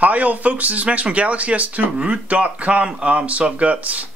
Hi all folks, this is Max from GalaxyS2Root.com. Um, so I've got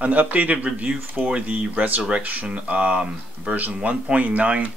an updated review for the Resurrection um, version 1.9.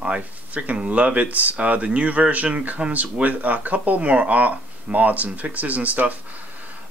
I freaking love it. Uh, the new version comes with a couple more uh, mods and fixes and stuff.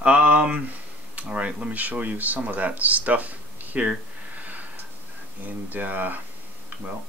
Um, Alright, let me show you some of that stuff here. And, uh, well,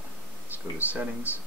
let's go to settings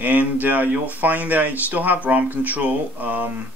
and uh, you'll find that you still have ROM control um,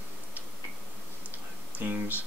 themes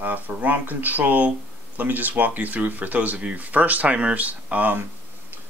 uh, for ROM control. Let me just walk you through for those of you first timers um,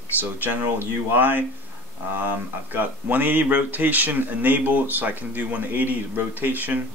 so general UI um, I've got 180 rotation enabled so I can do 180 rotation.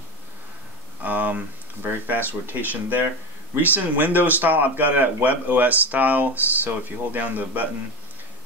Um, very fast rotation there. Recent Windows style I've got it at WebOS style so if you hold down the button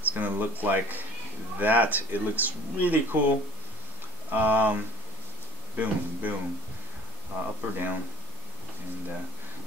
it's gonna look like that. It looks really cool. Um, boom boom. Uh, up or down. And uh,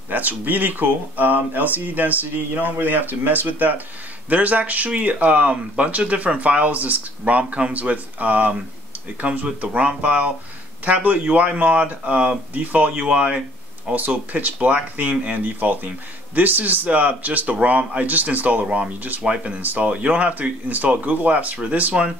that's really cool. Um, LCD density you don't really have to mess with that. There's actually a um, bunch of different files this ROM comes with. Um, it comes with the ROM file tablet UI mod uh, default UI also pitch black theme and default theme this is uh, just the ROM. I just installed the ROM. You just wipe and install it. You don't have to install Google Apps for this one.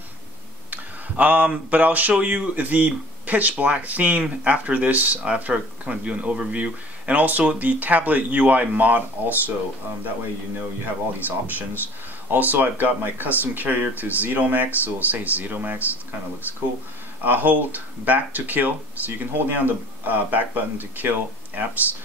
Um, but I'll show you the pitch black theme after this after I kind of do an overview and also the tablet UI mod also. Um, that way you know you have all these options. Also I've got my custom carrier to ZitoMax so we'll say ZitoMax kind of looks cool. Uh, hold back to kill. So you can hold down the uh, back button to kill apps.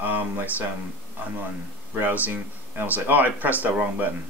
Um, like said I'm, on browsing and I was like oh I pressed that wrong button.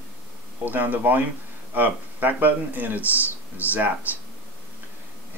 Hold down the volume uh, back button and it's zapped.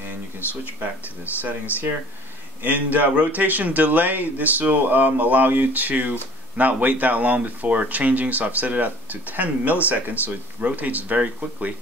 And you can switch back to the settings here. And uh, rotation delay this will um, allow you to not wait that long before changing so I've set it up to 10 milliseconds so it rotates very quickly.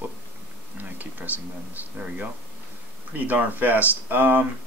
Whoop. I keep pressing buttons. There we go. Pretty darn fast. Um,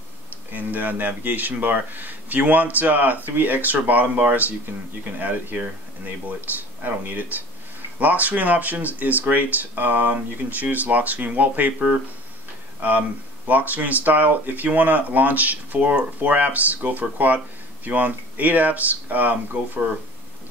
in the navigation bar. If you want uh, three extra bottom bars you can you can add it here enable it. I don't need it. Lock screen options is great. Um, you can choose lock screen wallpaper um, lock screen style. If you want to launch four four apps go for quad. If you want eight apps um, go for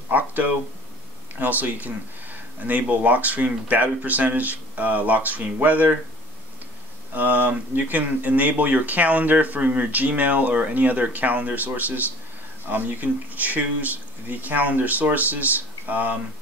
octo. And also you can enable lock screen battery percentage uh, lock screen weather um, you can enable your calendar from your Gmail or any other calendar sources. Um, you can choose the calendar sources um,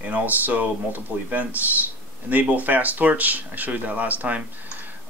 and also multiple events. Enable fast torch. I showed you that last time.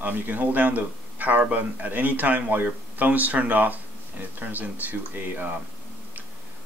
Um, you can hold down the power button at any time while your phone's turned off and it turns into a um,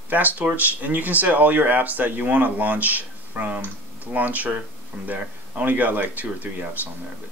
fast torch. And you can set all your apps that you want to launch from the launcher from there. I only got like two or three apps on there but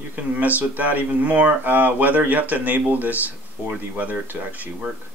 you can mess with that even more uh, weather you have to enable this for the weather to actually work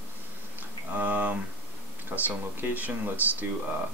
um, custom location let's do uh,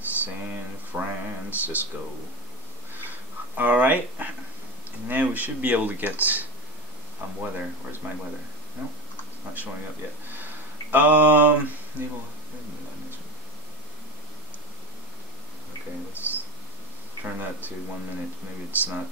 San Francisco alright and then we should be able to get um, weather. Where's my weather? No, not showing up yet. Um, okay, let's turn that to one minute. Maybe it's not.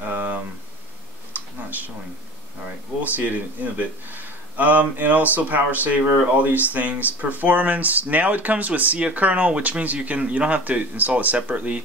Um, not showing. Alright, we'll see it in, in a bit. Um, and also power saver, all these things. Performance. Now it comes with Siyah kernel, which means you can you don't have to install it separately.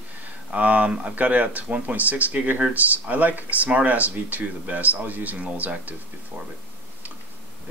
Um, I've got it at 1.6 gigahertz. I like SmartassV2 the best. I was using Lulz Active before, but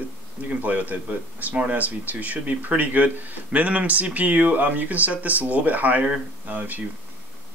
it, you can play with it. But SmartassV2 should be pretty good. Minimum CPU, um, you can set this a little bit higher uh, if you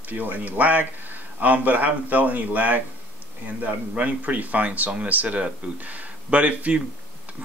feel any lag. Um, but I haven't felt any lag, and I'm running pretty fine, so I'm going to set it at boot. But if you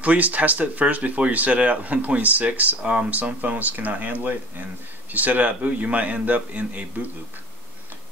please test it first before you set it at 1.6. Um, some phones cannot handle it, and if you set it at boot, you might end up in a boot loop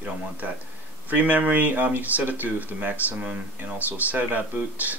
you don't want that free memory um, you can set it to the maximum and also set it at boot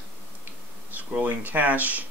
scrolling cache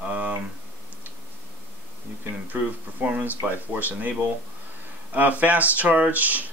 um, you can improve performance by force enable uh, fast charge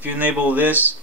if you enable this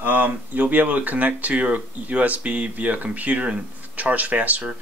um, you'll be able to connect to your USB via computer and charge faster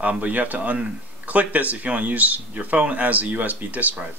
um, but you have to unclick this if you want to use your phone as a USB disk drive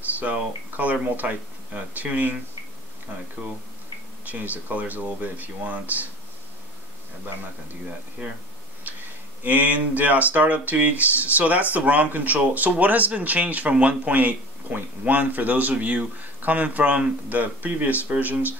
so color multi uh, tuning kind of cool. Change the colors a little bit if you want. but I'm not going to do that here. And uh, startup tweaks. So that's the ROM control. So what has been changed from 1.8.1 for those of you coming from the previous versions?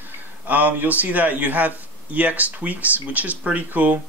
Um, you'll see that you have EX tweaks, which is pretty cool.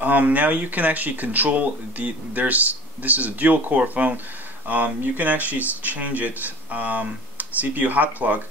Um, now you can actually control the. There's this is a dual core phone. Um, you can actually change it um, CPU hot plug,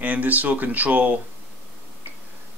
and this will control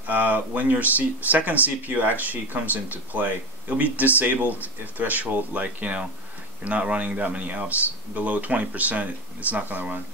uh, when your C second CPU actually comes into play. It'll be disabled if threshold, like you know, you're not running that many apps below 20%. It's not gonna run.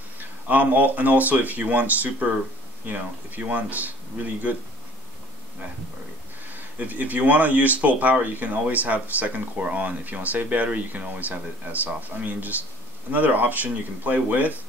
Um, all, and also if you want super, you know, if you want really good. Eh, if, if you want to use full power, you can always have second core on. If you want to save battery, you can always have it as off. I mean, just another option you can play with,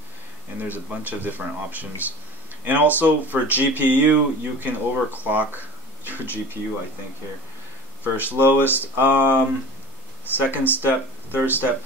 and there's a bunch of different options. And also for GPU, you can overclock your GPU, I think, here. First lowest, um, second step, third step.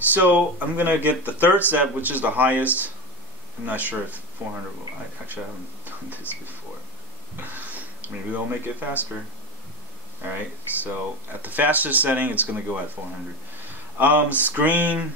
So I'm going to get the third step, which is the highest. I'm not sure if 400 will. I actually haven't done this before. Maybe they'll make it faster. Alright, so at the fastest setting, it's going to go at 400. Um, screen,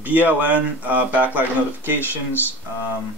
BLN, uh, backlog notifications. Um,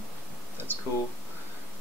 that's cool.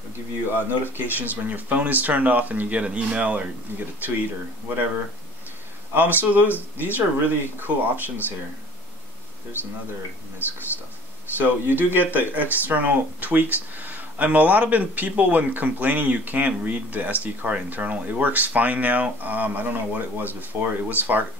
It'll give you uh, notifications when your phone is turned off and you get an email or you get a tweet or whatever. Um, so those these are really cool options here. There's another MISC stuff. So you do get the external tweaks. Um, a lot of been people when complaining you can't read the SD card internal. It works fine now. Um, I don't know what it was before. It was far,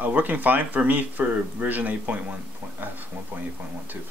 uh, working fine for me for version 8.1, uh, 1.8.12.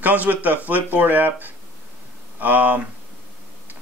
Comes with the Flipboard app. Um,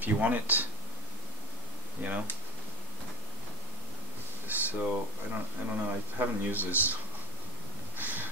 if you want it, you know. So I don't, I don't know. I haven't used this.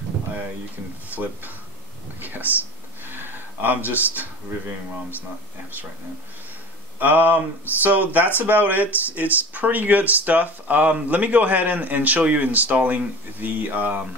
You can flip, I guess. I'm just reviewing ROMs, not apps right now. Um, so that's about it. It's pretty good stuff. Um, let me go ahead and, and show you installing the um,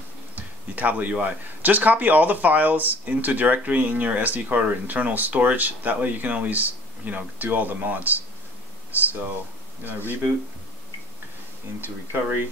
the tablet UI. Just copy all the files into directory in your SD card or internal storage. That way you can always you know do all the mods. So I'm gonna reboot into recovery,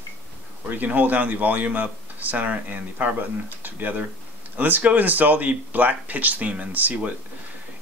or you can hold down the volume up center and the power button together let's go install the black pitch theme and see what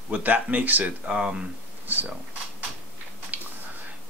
what that makes it. Um, so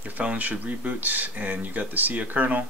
your phone should reboot and you got the Siyah kernel.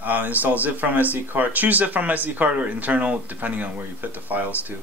Uh, install zip from SD card. Choose zip from SD card or internal depending on where you put the files to.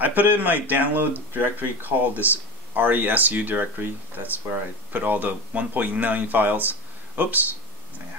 I put it in my download directory called this RESU directory. That's where I put all the 1.9 files. Oops. Yeah.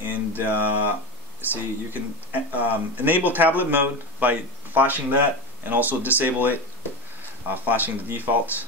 And uh, see you can um, enable tablet mode by flashing that and also disable it uh, flashing the default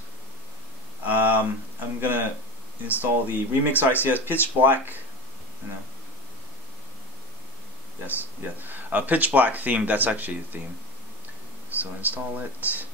um, I'm gonna install the remix ICS pitch black yes yeah uh, pitch black theme that's actually the theme so install it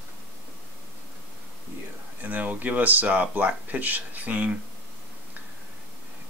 and then it will give us uh, black pitch theme.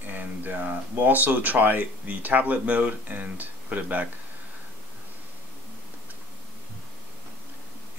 And uh, we'll also try the tablet mode and put it back.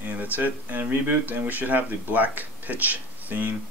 And that's it. And reboot and we should have the black pitch theme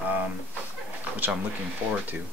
um, which I'm looking forward to.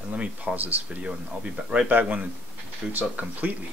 And let me pause this video and I'll be right back when it boots up completely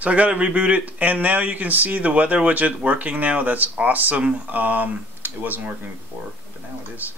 so I got to reboot it and now you can see the weather widget working now that's awesome um, it wasn't working before but now it is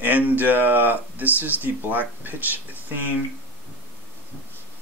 and uh, this is the black pitch theme.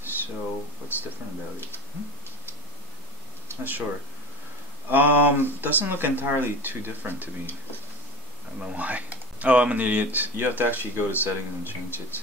So what's different about it? Hmm? Not sure. Um, doesn't look entirely too different to me. I don't know why. Oh, I'm an idiot. You have to actually go to settings and change it.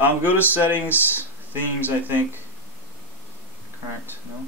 Um, go to settings, themes, I think. Current, no?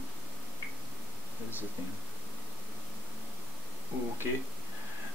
What is the thing. Okay.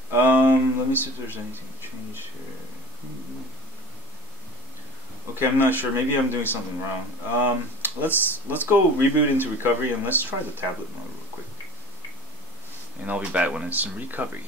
Um, let me see if there's anything changed here. Okay, I'm not sure. Maybe I'm doing something wrong. Um, let's let's go reboot into recovery and let's try the tablet mode real quick. And I'll be back when it's in recovery.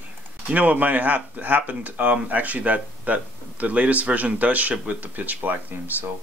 You know what might have happened? Um, actually, that that the latest version does ship with the pitch black theme. So,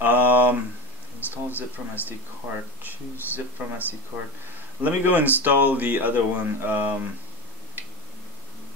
um, install zip from SD card. Choose zip from SD card. Let me go install the other one. Um,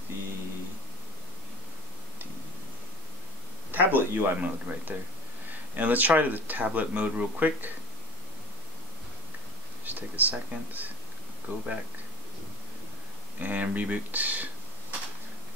the tablet UI mode right there. And let's try the tablet mode real quick. Just take a second, go back, and reboot.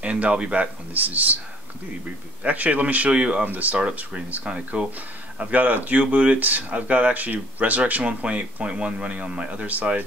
And I'll be back when this is completely reboot. Actually, let me show you um, the startup screen. It's kind of cool. I've got a dual booted. I've got actually Resurrection 1.8.1 running on my other side,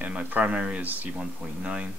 and my primary is the 1.9.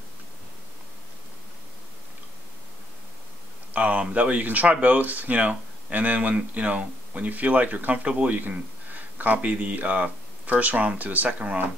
Um, that way you can try both, you know, and then when you know when you feel like you're comfortable, you can copy the uh, first ROM to the second ROM,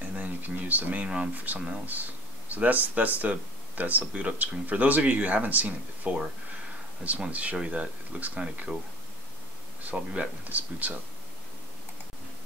and then you can use the main ROM for something else. So that's that's the that's the boot up screen. For those of you who haven't seen it before, I just wanted to show you that it looks kind of cool. So I'll be back when this boots up.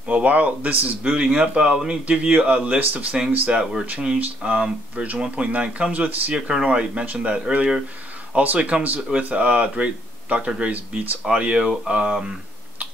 Well, while this is booting up, uh, let me give you a list of things that were changed. Um, version 1.9 comes with Siyah kernel. I mentioned that earlier. Also, it comes with uh, Dre, Dr. Dre's Beats audio, um,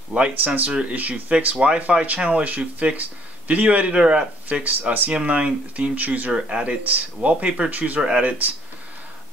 light sensor issue fixed, Wi-Fi channel issue fixed, video editor app fixed, uh, CM9 theme chooser added, wallpaper chooser added,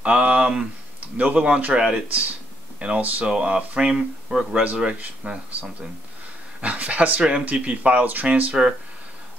um, Nova launcher added, and also uh, framework resurrection eh, something faster MTP files transfer.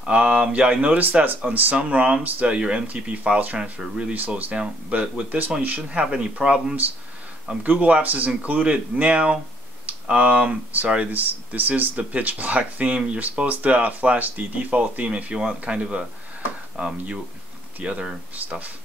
Um, yeah, I noticed that on some ROMs that your MTP files transfer really slows down, but with this one you shouldn't have any problems. Um, Google Apps is included now. Um, sorry, this this is the pitch black theme. You're supposed to uh, flash the default theme if you want kind of a um, you the other stuff.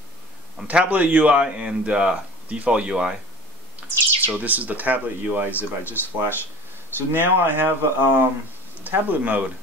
Um, tablet UI and uh, default UI. So this is the tablet UI zip I just flashed. So now I have um, tablet mode.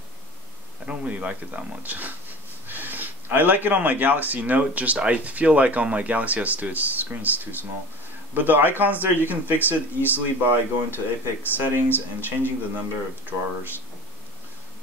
I don't really like it that much. I like it on my Galaxy Note, just I feel like on my Galaxy S2 its screen's too small. But the icons there, you can fix it easily by going to Apex settings and changing the number of drawers.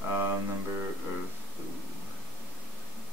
Uh, number of,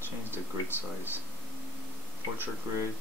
change the grid size. Portrait grid.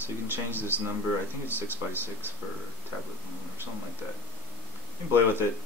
So you can change this number, I think it's 6 by 6 for tablet or something like that. You can play with it.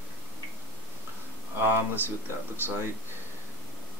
Um, let's see what that looks like.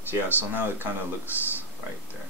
So yeah, so now it kind of looks right there.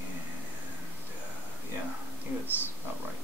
And uh, yeah, I think that's about right.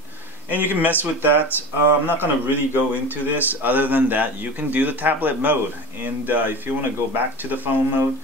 And you can mess with that. Uh, I'm not going to really go into this. Other than that, you can do the tablet mode. And uh, if you want to go back to the phone mode,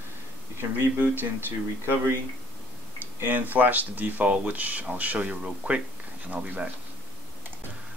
you can reboot into recovery and flash the default, which I'll show you real quick, and I'll be back.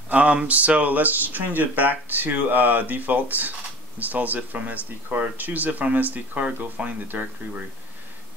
Um, so let's change it back to uh, default. Install zip from SD card, choose zip from SD card, go find the directory where you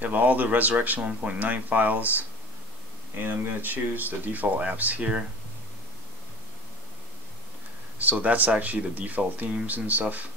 have all the Resurrection 1.9 files. And I'm going to choose the default apps here. So that's actually the default themes and stuff.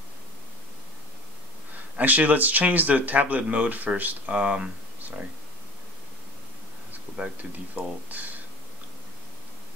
Actually let's change the tablet mode first. Um, sorry back to default.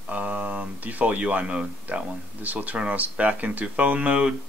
Um, default UI mode that one. This will turn us back into phone mode.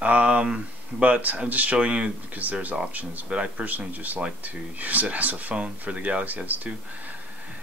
Um, but I'm just showing you because there's options but I personally just like to use it as a phone for the Galaxy S2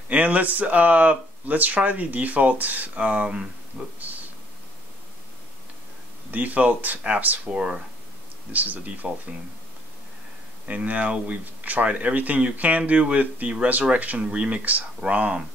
and let's uh, let's try the default um, whoops. Default apps for this is the default theme and now we've tried everything you can do with the Resurrection Remix ROM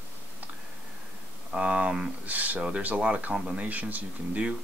um, so there's a lot of combinations you can do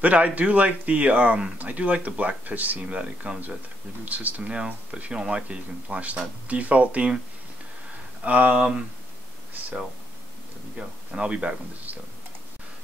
but I do like the um, I do like the black pitch theme that it comes with. Reboot system now, but if you don't like it, you can flash that default theme. Um, so there we go, and I'll be back when this is done.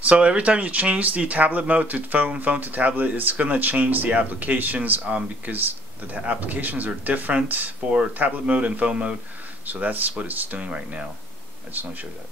So every time you change the tablet mode to phone, phone to tablet, it's gonna change the applications um, because the applications are different for tablet mode and phone mode. So that's what it's doing right now. I just want to show you that.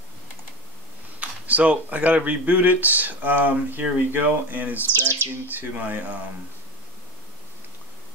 So I gotta reboot it. Um, here we go, and it's back into my um,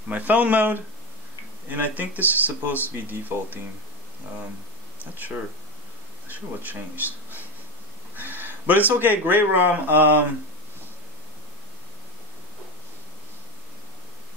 my phone mode. And I think this is supposed to be default theme. Um, not sure. Not sure what changed. but it's okay. Great ROM.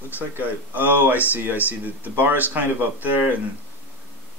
Looks like I. Oh, I see. I see. The the bar is kind of up there, and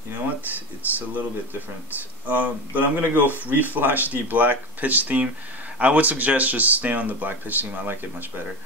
you know what? It's a little bit different. Um, but I'm gonna go reflash the black pitch theme. I would suggest just stay on the black pitch theme. I like it much better.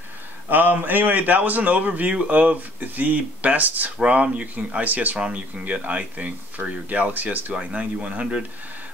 Um, anyway, that was an overview of the best ROM you can ICS ROM you can get. I think for your Galaxy S2 i9100.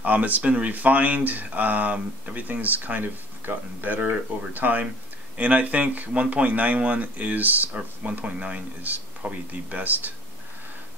Um, it's been refined. Um, everything's kind of gotten better over time, and I think 1.91 is or 1.9 is probably the best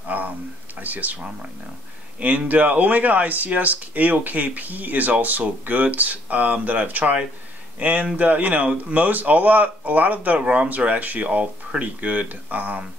um, ICS ROM right now. And uh, Omega ICS AOKP is also good um, that I've tried. And uh, you know, most a lot a lot of the ROMs are actually all pretty good. Um,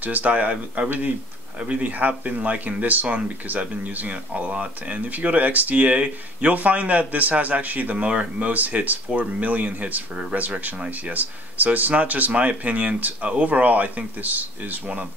just I, I I really I really have been liking this one because I've been using it a lot. And if you go to XDA, you'll find that this has actually the more, most hits, 4 million hits for Resurrection ICS. So it's not just my opinion. Uh, overall, I think this is one of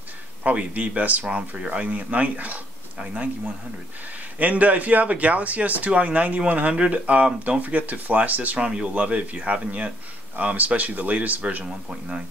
probably the best ROM for your i9 i9100. And uh, if you have a Galaxy S2 i9100, um, don't forget to flash this ROM. You'll love it if you haven't yet, um, especially the latest version 1.9.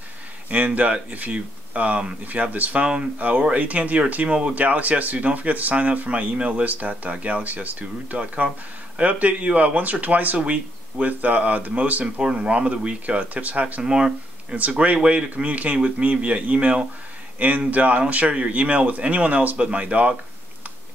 And uh, if you um, if you have this phone uh, or AT&T or T-Mobile Galaxy S2, don't forget to sign up for my email list at uh, galaxys2root.com. I update you uh, once or twice a week with uh, uh, the most important ROM of the week, uh, tips, hacks, and more. And it's a great way to communicate with me via email. And I don't share your email with anyone else but my dog.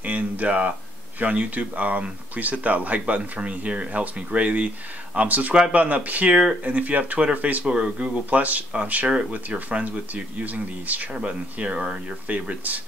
And if you're on YouTube, um, please hit that like button for me here. It helps me greatly. Um, subscribe button up here, and if you have Twitter, Facebook, or Google Plus, uh, share it with your friends with you using the share button here or your favorite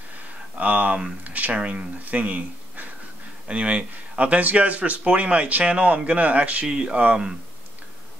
um, sharing thingy. anyway, uh, thanks you guys for supporting my channel. I'm gonna actually um,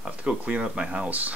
I have to go clean up my house,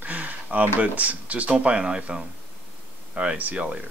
um, but just don't buy an iPhone. All right, see y'all later.